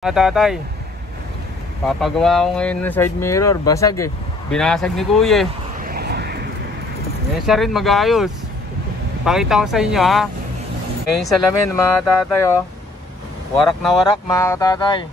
Mga tatay, papagawa ko ngayon ng side mirror, basag eh. Binasag ni kuya eh. Eh, siya rin mag-ayos. Pakita ko sa inyo ha. Ngayon sa lamin mga tatay oh. Warak na warak mga tatay.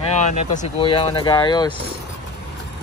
Ngayon, ito si kuya ang nag-ayos.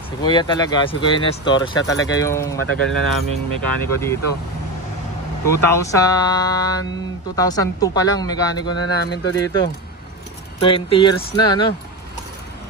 Si kuya talaga, si kuya Nestor, siya talaga yung matagal na naming mekaniko dito. 2000, 2002 pa lang mekaniko na namin to dito. 20 years na, no?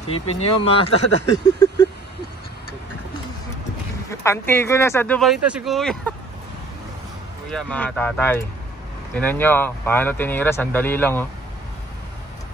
Sipin nyo, mga tatay. Antigo na sa Dubai to si Kuya. Kuya, mga tatay. Tinan nyo, paano tinira? Sandali lang, oh.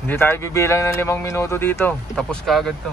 Hindi tayo bibilang ng limang minuto dito. Tapos ka agad to.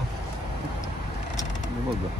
Lumog ah.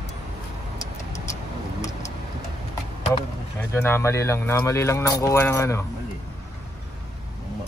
Oh, medyo namali lang. Namali lang ng kuha ng ano.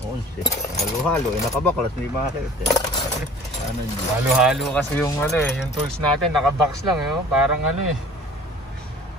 Mali. Ang maonse. Halo-halo. Eh, nakabaklas. Hindi makakita. Ano nyo? Halo-halo kasi yung ano eh, yung tools natin naka-box lang eh, oh. parang ano eh.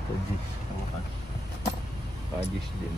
Pajis. Bukas. Pajis din.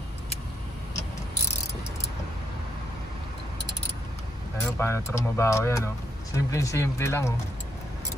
Ano, paano trumabaho yan, oh. Simple-simple lang, oh.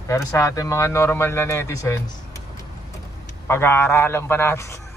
Pero sa ating mga normal na netizens, pag-aaralan pa natin.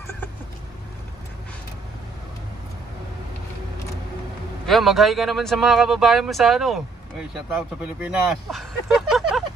Kaya mag-hi ka naman sa mga kababayan mo sa ano. Uy, shout out sa Pilipinas.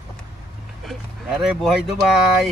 Are, buhay Dubai.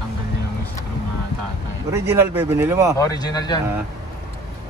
Tanggal niya yung screw mga tatay. Original ba binili mo? Original yan. Ah.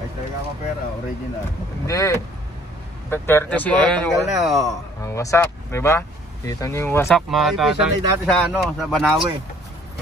Ay, talaga mo pera. Original. Hindi. 30 si Ayan tanggal na oh. Ang wasak, di ba? Kita niyo yung wasak mga Ay, tatay. dati sa ano, sa Banawe.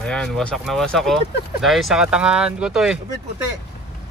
Ayan, wasak na wasak oh. Dahil sa katangahan ko to eh. Kapit puti.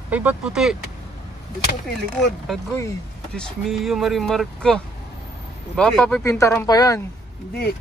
Ay, ba't puti? Kapit puti, likod. Agoy, Diyos mio, marimark ka. Puti. Baka papipintaran pa yan. Hindi.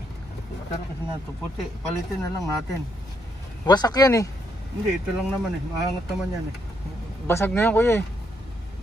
Tara kasi na ito, puti. Palitin na lang natin. Wasak yan eh. Hindi, ito lang naman eh. Maangat naman yan eh. Basag na yan kuya eh.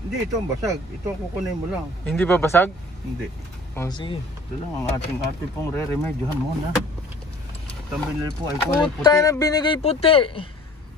Hindi, ito ang basag. Ito kukunin mo lang. Hindi ba basag? Hindi. Oh, sige. Ito lang ang ating ating pong re-remedyohan muna. Binili po ay kulay puti. Puta na binigay puti.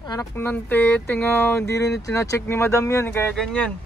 Anak ng tete nga, hindi rin tina-check ni madam yan, kaya ganyan.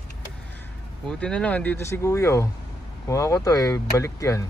Buti na lang, andito si kuya oh. Kung ako to eh, balik yan.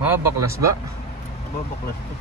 Mga baklas ba? Babaklas to.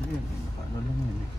Hindi, ano lang yan eh.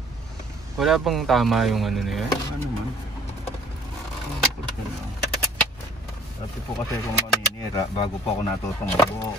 Wala bang tama yung ano na yan? Ano man. Dati po kasi kung maninira, bago po ako natutong alikabok.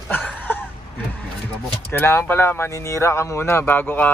Kailangan pala maninira ka muna bago ka...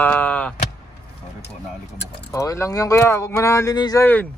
Sorry po, naalikabok ako. Okay lang yan kuya, huwag mo na linisayin.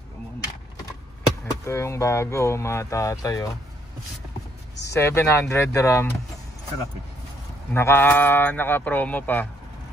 Ito yung bago, oh, mga tatay oh. 700 gram. Sarap eh. Naka, naka promo pa.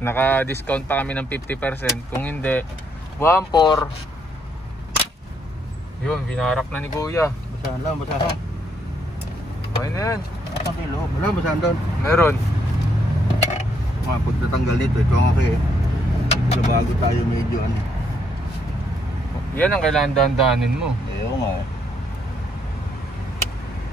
Naka discount pa kami ng 50%. Kung hindi, 1.4. Yun, binarak na ni kuya. Basahan lang, basahan. Okay na yan. Apa kilo? Wala, basahan doon. Meron. Mga pag natanggal nito, ito ang okay eh. Ito bago tayo medyo ano. Yan ang kailangan dandanin mo. Ayaw nga. eh.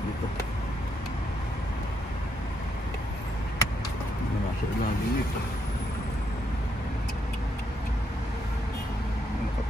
Dito. Hindi na siya lagi nito.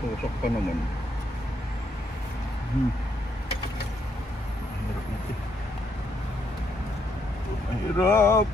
Nakatusok pa naman. Hmm. Ang hirap.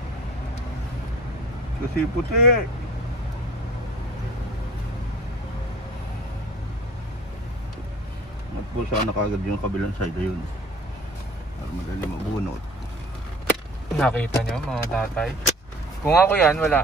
Kasi puti. Nagpo sana kagad yung kabilang side ayun. Para madali mabunot. Nakita nyo mga tatay. Kung ako yan, wala.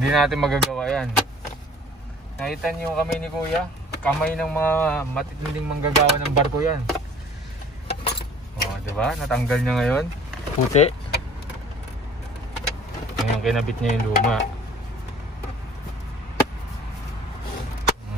Hindi natin magagawa yan. Nakita niyo yung kamay ni kuya? Kamay ng mga matitinding manggagawa ng barko yan. O, di ba? Natanggal niya ngayon. Puti. Ngayon, kinabit niya yung luma.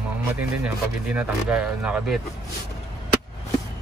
Ang matindi niya, pag hindi natanggal, nakabit.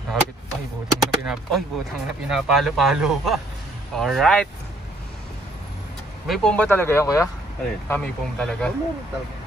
Nakabit. Ay, butang na pinap... Ay, butang na pinapalo-palo pa. Alright. May foam ba talaga yan, kuya? Ayun. Ah, may foam talaga. Ano talaga?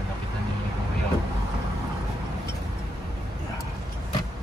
Niyo yung kuya.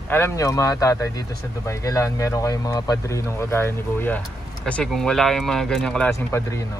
Alam nyo mga tatay dito sa Dubai, kailangan meron kayong mga padrinong kagaya ni Kuya. Kasi kung wala yung mga ganyang klaseng padrino,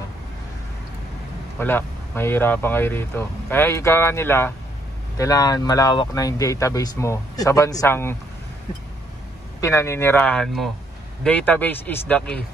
wala, mahirapan kayo rito. Kaya ika ka nila, kailangan malawak na yung database mo sa bansang pinaninirahan mo. Database is the key.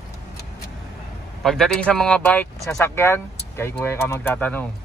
Pagdating sa mga bike, sasakyan, kay Kuya ka magtatanong.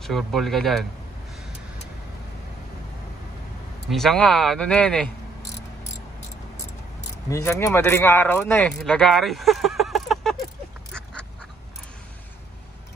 Sure ball ka dyan. Minsan nga, ano na yan eh. Minsan nga, madaling araw na eh. Lagari.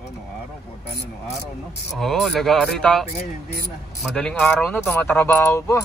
Oh, nung araw, puta na nung araw, no? Oo, oh, lagari ta. Hindi na. Madaling araw na, tumatrabaho pa.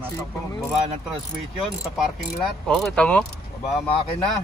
Nasa yun. baba ng transmission sa parking lot. Oo, kita mo? Baba makina.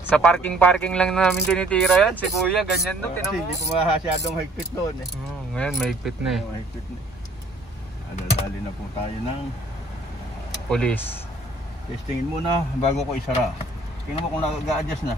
Sa parking-parking lang namin tinitira yan. Si Kuya, ganyan no, tinan mo. hindi ko masyadong higpit doon eh. Oo, ngayon, mahigpit na eh. Oh, higpit na. Adadali na po tayo ng Police. testingin muna bago ko isara. Tingnan mo kung nag-a-adjust na.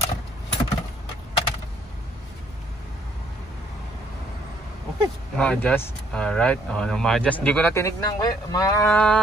Okay. Ma-adjust? Alright. O, nung ma-adjust. Hindi ko na tinignan ko eh. Mga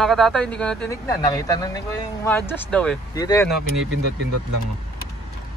katatay, hindi ko na tinignan. Nakita na ni ko yung ma-adjust daw eh. Dito yan, no? pinipindot-pindot lang. Oh.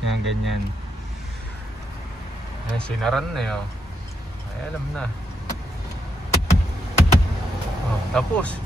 Yan, ganyan. Ayan, sinaran na yun. Ay, alam na. Oh, tapos.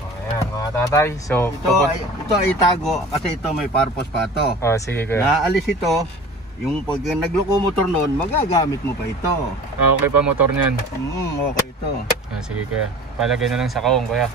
Oh, ayan, mga tatay. So, Ito pupun- ay, ito ay itago kasi ito may purpose pa to. Oh, sige kuya. Naalis ito, yung pag naglokomotor noon, magagamit mo pa ito. Ah, okay pa motor niyan. Hmm, okay ito. Ah, sige kuya. Palagay na lang sa kaong kuya.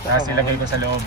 Tapos ilagay ko sa loob.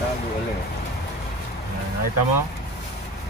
Tago ulit. Ayan, nakita mo?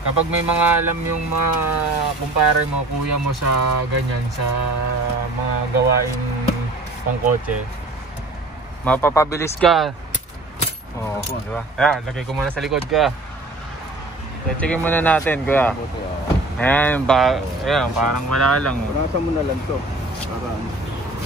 Kapag may mga alam yung mga kumpare mo, kuya mo sa ganyan, sa mga gawaing pangkotse, mapapabilis ka. Oo, Ako. di ba? Ayan, lagay ko muna sa likod ka. Checkin muna natin, kuya. Ayan, ba, ayan, parang wala lang. oh. Punasan mo na lang to. Para ano.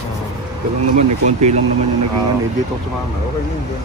Oo. Ito lang naman eh, konti lang naman yung naging Oo. ano. eh, Dito sumama. Okay na yun.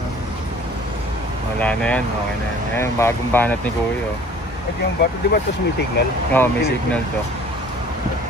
Wala na yan, okay na yan. Ayan, bagong banat ni kuya. oh. At yung bato, di ba ito may signal? Oo, oh, may signal to.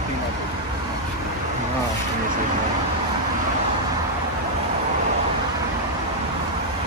Tingnan natin. Oo, may signal.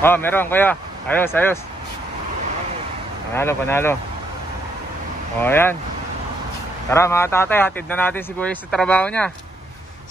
Oh, meron kuya. Ayos, ayos. Panalo, panalo. Oh, yan. Tara mga tatay, hatid na natin si Kuya sa trabaho niya.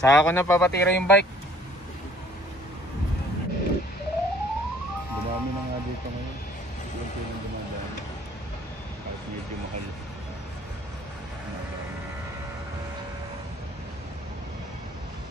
Saka ako na papatira yung bike. Dumami na nga dito ngayon. Ilang pilang dumadaan. Kahit medyo mahal.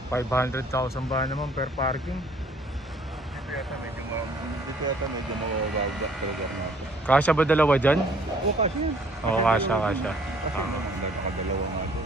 500,000 ba naman per parking? Dito yata medyo ma- dito yata medyo mawawagdak talaga natin. Kasya ba dalawa dyan? Oo, kasi yun. Oo, kasya, kasya. Kasi naman, nakadalawa nga doon.